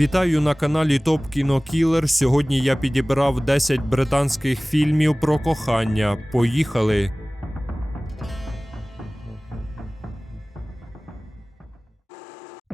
Вітаю на каналі Топ Кіно Кілер. Сьогодні я підібрав 10 британських фільмів про кохання. Поїхали!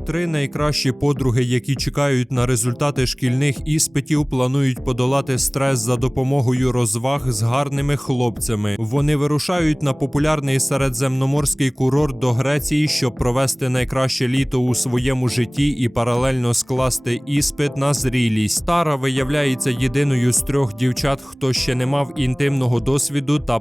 Три найкращі подруги, які чекають на результати шкільних іспитів, планують подолати стрес за допомогою розваг з гарними хлопцями. Вони вирушають на популярний середземноморський курорт до Греції, щоб провести найкраще літо у своєму житті і паралельно скласти іспит на зрілість. Тара виявляється єдиною з трьох дівчат, хто ще не мав інтимного досвіду та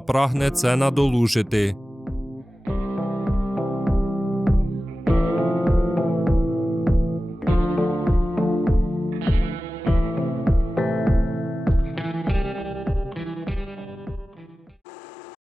прагне це надолужити.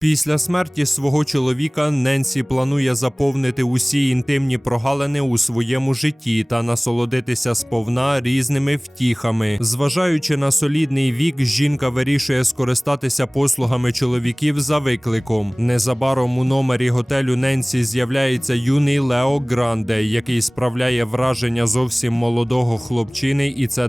Після смерті свого чоловіка Ненсі планує заповнити усі інтимні прогалини у своєму житті та насолодитися сповна різними втіхами. Зважаючи на солідний вік, жінка вирішує скористатися послугами чоловіків за викликом. Незабаром у номері готелю Ненсі з'являється юний Лео Гранде, який справляє враження зовсім молодого хлопчини, і це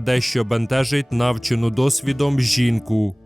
дещо бентежить навчену досвідом жінку.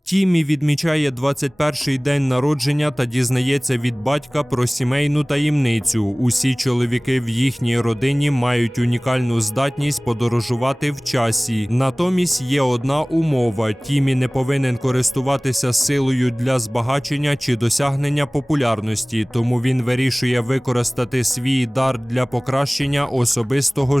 Тімі відмічає 21-й день народження та дізнається від батька про сімейну таємницю. Усі чоловіки в їхній родині мають унікальну здатність подорожувати в часі. Натомість є одна умова: Тімі не повинен користуватися силою для збагачення чи досягнення популярності, тому він вирішує використати свій дар для покращення особистого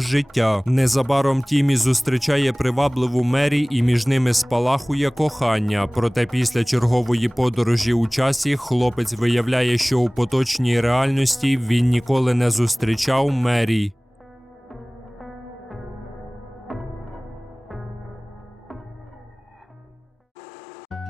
життя. Незабаром Тімі зустрічає привабливу Мері, і між ними спалахує кохання. Проте після чергової подорожі у часі хлопець виявляє, що у поточній реальності він ніколи не зустрічав Мері.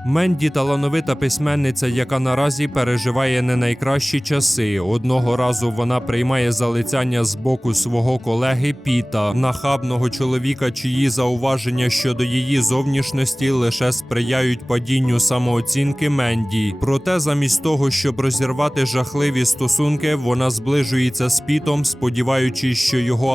Менді талановита письменниця, яка наразі переживає не найкращі часи. Одного разу вона приймає залицяння з боку свого колеги Піта, нахабного чоловіка, чиї зауваження щодо її зовнішності лише сприяють падінню самооцінки Менді. Проте, замість того, щоб розірвати жахливі стосунки, вона зближується з Пітом, сподіваючись, що його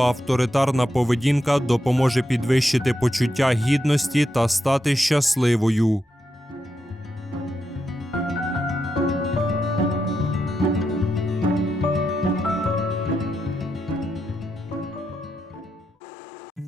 авторитарна поведінка допоможе підвищити почуття гідності та стати щасливою.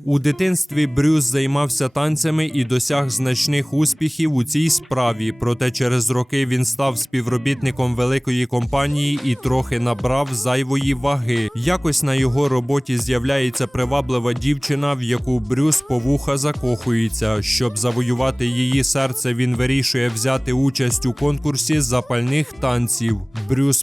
У дитинстві Брюс займався танцями і досяг значних успіхів у цій справі. Проте через роки він став співробітником великої компанії і трохи набрав зайвої ваги. Якось на його роботі з'являється приваблива дівчина, в яку Брюс по вуха закохується. Щоб завоювати її серце, він вирішує взяти участь у конкурсі запальних танців. Брюс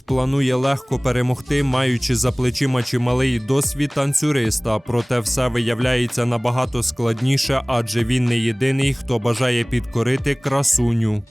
планує легко перемогти, маючи за плечима чималий досвід танцюриста. Проте все виявляється набагато складніше, адже він не єдиний, хто бажає підкорити красуню.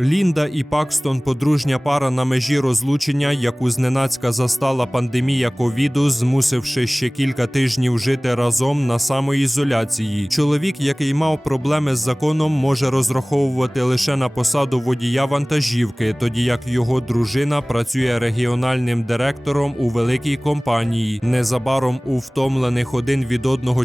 Лінда і Пакстон подружня пара на межі розлучення, яку зненацька застала пандемія ковіду, змусивши ще кілька тижнів жити разом на самоізоляції. Чоловік, який мав проблеми з законом, може розраховувати лише на посаду водія вантажівки, тоді як його дружина працює регіональним директором у великій компанії. Незабаром у втомлених один від одного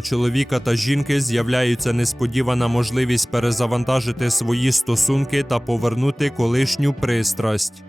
чоловіка та жінки з'являється несподівана можливість перезавантажити свої стосунки та повернути колишню пристрасть.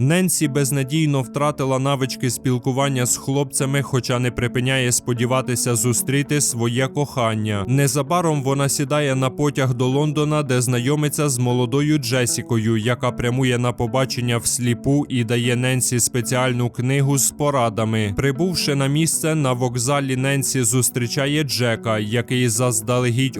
Ненсі безнадійно втратила навички спілкування з хлопцями, хоча не припиняє сподіватися зустріти своє кохання. Незабаром вона сідає на потяг до Лондона, де знайомиться з молодою Джесікою, яка прямує на побачення всліпу і дає Ненсі спеціальну книгу з порадами. Прибувши на місце, на вокзалі Ненсі зустрічає Джека, який заздалегідь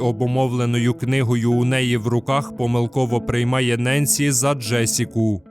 обумовленою книгою у неї в руках помилково приймає Ненсі за Джесіку.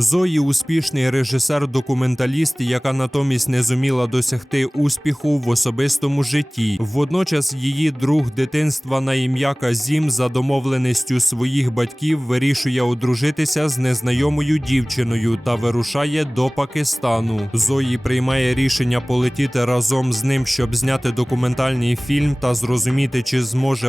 Зої успішний режисер-документаліст, яка натомість не зуміла досягти успіху в особистому житті. Водночас її друг дитинства на ім'я Казім за домовленістю своїх батьків вирішує одружитися з незнайомою дівчиною та вирушає до Пакистану. Зої приймає рішення полетіти разом з ним, щоб зняти документальний фільм та зрозуміти, чи зможе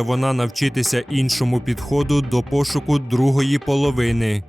вона навчитися іншому підходу до пошуку другої половини.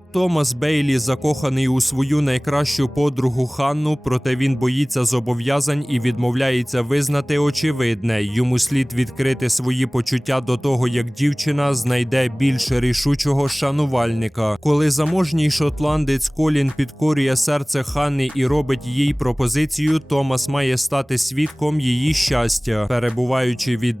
Томас Бейлі закоханий у свою найкращу подругу Ханну, проте він боїться зобов'язань і відмовляється визнати очевидне. Йому слід відкрити свої почуття до того, як дівчина знайде більш рішучого шанувальника. Коли заможній шотландець Колін підкорює серце Ханни і робить їй пропозицію, Томас має стати свідком її щастя, перебуваючи від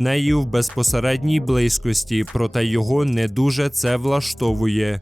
неї в безпосередній близькості, проте його не дуже це влаштовує.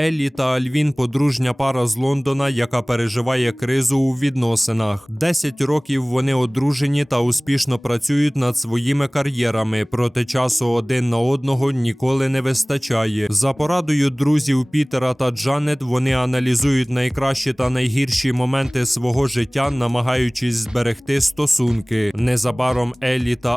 Еллі та Альвін подружня пара з Лондона, яка переживає кризу у відносинах. Десять років вони одружені та успішно працюють над своїми кар'єрами, проте часу один на одного ніколи не вистачає. За порадою друзів Пітера та Джанет вони аналізують найкращі та найгірші моменти свого життя, намагаючись зберегти стосунки. Незабаром Еллі та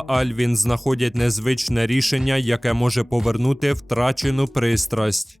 Альвін знаходять незвичне рішення, яке може повернути втрачену пристрасть.